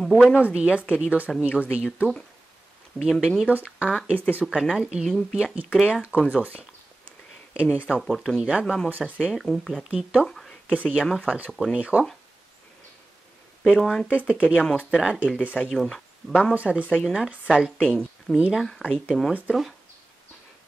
Buenos días queridos amigos de YouTube. Bienvenidos a este su canal Limpia y Crea con Zosi. En esta oportunidad vamos a hacer un platito que se llama falso conejo. Pero antes te quería mostrar el desayuno. Vamos a desayunar salteña. Mira, ahí te muestro.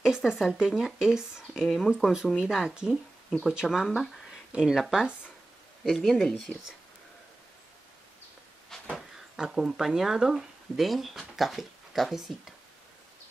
Esta salteña es eh, muy consumida aquí en Cochabamba, en La Paz. Es bien deliciosa acompañado de café, cafecito.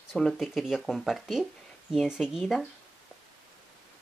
Solo te quería compartir y enseguida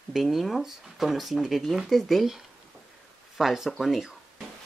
venimos con los ingredientes del falso conejo.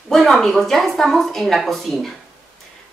Bueno amigos, ya estamos en la cocina.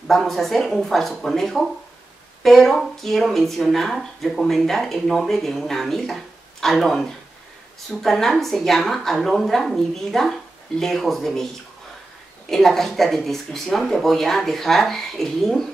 Vamos a hacer un falso conejo, pero quiero mencionar, recomendar el nombre de una amiga, Alondra. Su canal se llama Alondra Mi Vida Lejos de México. En la cajita de descripción te voy a dejar el link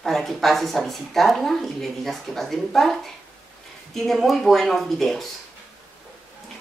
para que pases a visitarla y le digas que vas de mi parte. Tiene muy buenos videos.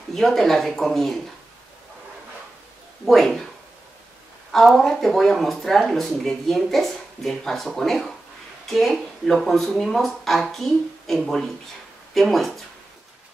Yo te la recomiendo. Bueno, ahora te voy a mostrar los ingredientes del falso conejo, que lo consumimos aquí en Bolivia. Te muestro.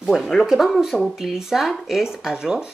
Bueno, lo que vamos a utilizar es arroz,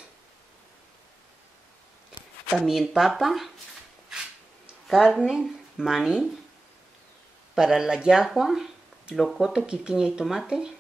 también papa, carne, maní, para la yahua, locoto, quiquiña y tomate.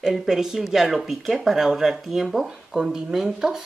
El perejil ya lo piqué para ahorrar tiempo. Condimentos,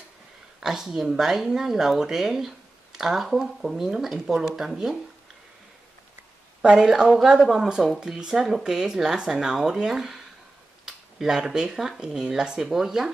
ají en vaina, laurel, ajo, comino en polvo también. Para el ahogado vamos a utilizar lo que es la zanahoria, la arveja, eh, la cebolla.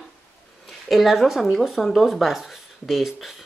El arroz, amigos, son dos vasos de estos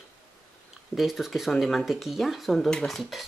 de estos que son de mantequilla, son dos vasitos.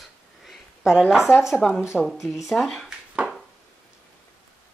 Para la salsa vamos a utilizar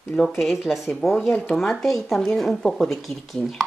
lo que es la cebolla, el tomate y también un poco de quirquiña.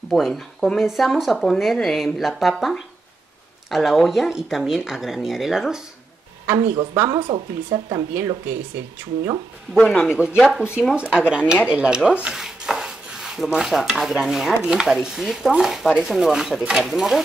Bueno, comenzamos a poner eh, la papa a la olla y también a granear el arroz. Amigos, vamos a utilizar también lo que es el chuño. Bueno amigos, ya pusimos a granear el arroz lo vamos a, granear bien parejito. Para eso no vamos a dejar de mover.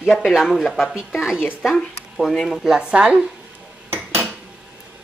Ya pelamos la papita ahí está. Ponemos la sal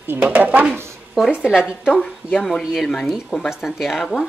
y lo tapamos. Por este ladito ya molí el maní con bastante agua.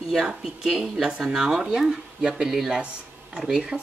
Ya piqué la zanahoria ya pelé las arvejas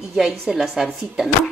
y ya hice la salsita no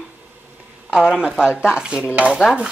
ahora me falta hacer el ahogado.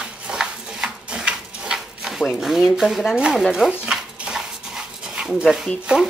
Bueno mientras graneo el arroz un ratito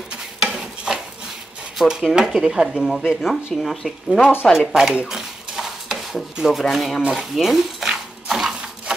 porque no hay que dejar de mover, ¿no? Si no, se, no sale parejo. Entonces lo graneamos bien,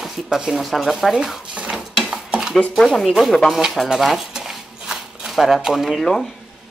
así para que nos salga parejo. Después, amigos, lo vamos a lavar para ponerlo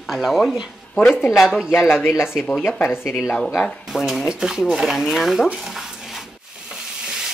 a la olla. Por este lado ya lavé la cebolla para hacer el ahogado. Bueno, esto sigo graneando.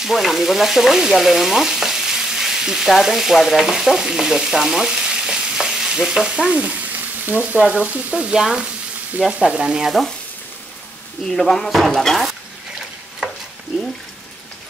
Bueno, amigos, la cebolla ya lo hemos picado en cuadraditos y lo estamos retostando. Nuestro arrocito ya, ya está graneado y lo vamos a lavar y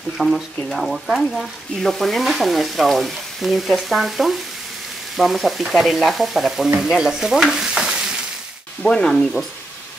dejamos que el agua caiga y lo ponemos a nuestra olla. Mientras tanto vamos a picar el ajo para ponerle a la cebolla. Bueno amigos,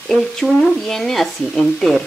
el chuño viene así, entero.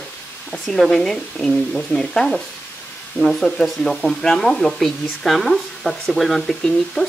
Así lo venden en los mercados. Nosotros lo compramos, lo pellizcamos para que se vuelvan pequeñitos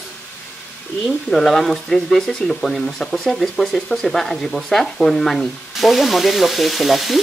y lo lavamos tres veces y lo ponemos a cocer. Después esto se va a rebozar con maní. Voy a moler lo que es el ají.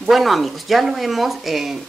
Bueno amigos, ya lo hemos eh,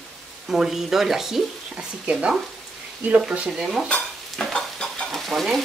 molido el ají, así quedó. Y lo procedemos a poner.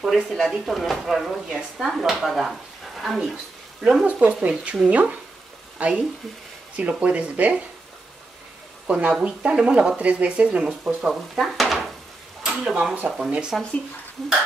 Por este ladito nuestro arroz ya está, lo apagamos. Amigos, lo hemos puesto el chuño, ahí, si lo puedes ver con agüita, lo hemos lavado tres veces, le hemos puesto agüita y lo vamos a poner salsita.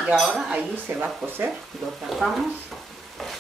Y ahora ahí se va a cocer, lo tapamos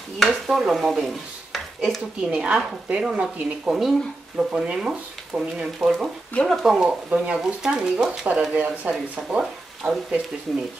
y esto lo movemos. Esto tiene ajo, pero no tiene comino. Lo ponemos, comino en polvo. Yo lo pongo Doña Gusta, amigos, para realzar el sabor. Ahorita esto es medio.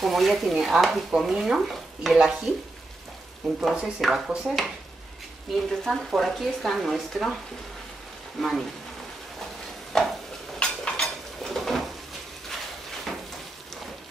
Como ya tiene ajo y comino y el ají, entonces se va a cocer. Mientras tanto, por aquí está nuestro maní.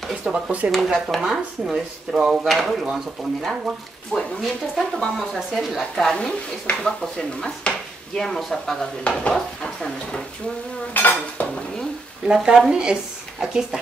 Esto va a cocer un rato más, nuestro ahogado, y lo vamos a poner agua. Bueno, mientras tanto vamos a hacer la carne, eso se va a cocer nomás. Ya hemos apagado el arroz, hasta nuestro nuestro La carne es, aquí está,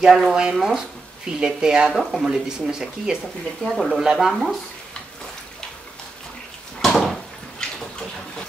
ya lo hemos fileteado, como les decimos aquí, ya está fileteado, lo lavamos.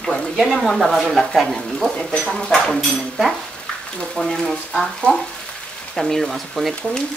Bueno, ya le hemos lavado la carne, amigos, empezamos a condimentar, lo ponemos ajo, también lo vamos a poner comino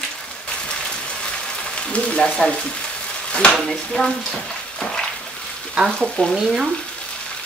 y la salsita. Y lo mezclamos. Ajo, comino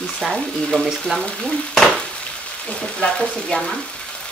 y sal y lo mezclamos bien. Este plato se llama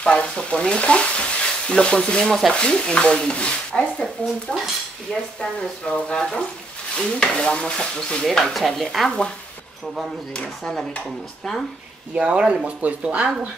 falso conejo. Lo consumimos aquí en Bolivia. A este punto ya está nuestro ahogado y le vamos a proceder a echarle agua probamos de la sal a ver cómo está y ahora le hemos puesto agua.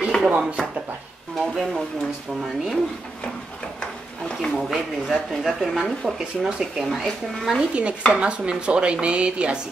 Y lo vamos a tapar. Movemos nuestro maní. Hay que moverle rato en rato el maní porque si no se quema. Este maní tiene que ser más o menos hora y media así.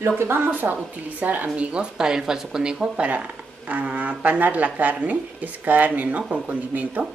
Lo que vamos a utilizar amigos para el falso conejo para ah, panar la carne es carne no con condimento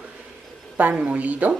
pan molido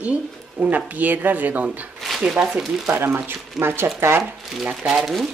y una piedra redonda que va a servir para machacar la carne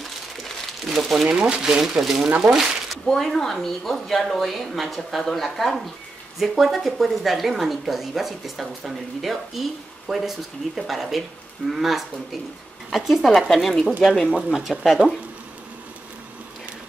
y lo ponemos dentro de una bolsa bueno amigos ya lo he machacado la carne Recuerda que puedes darle manito arriba si te está gustando el video y puedes suscribirte para ver más contenido. Aquí está la carne amigos, ya lo hemos machacado.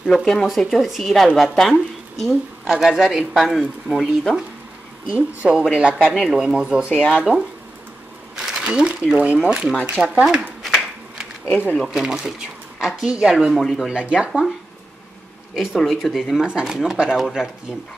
Lo que hemos hecho es ir al batán y agarrar el pan molido y sobre la carne lo hemos doceado y lo hemos machacado. Eso es lo que hemos hecho. Aquí ya lo he molido la yahua. Esto lo he hecho desde más antes, ¿no? Para ahorrar tiempo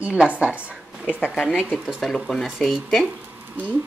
y la salsa. Esta carne hay que tostarlo con aceite y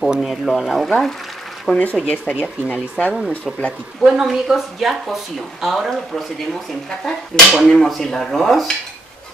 ponerlo al ahogar. Con eso ya estaría finalizado nuestro platito. Bueno amigos, ya coció. Ahora lo procedemos a empacar. Le ponemos el arroz,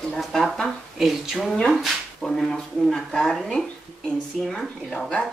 la papa, el chuño, ponemos una carne encima, el ahogado.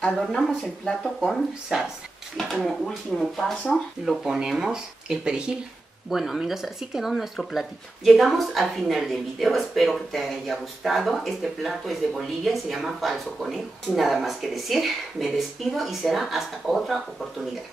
Adornamos el plato con salsa. Y como último paso, lo ponemos el perejil. Bueno amigos, así quedó nuestro platito. Llegamos al final del video, espero que te haya gustado. Este plato es de Bolivia, se llama falso conejo. Sin nada más que decir, me despido y será hasta otra oportunidad.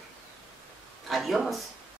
Adiós.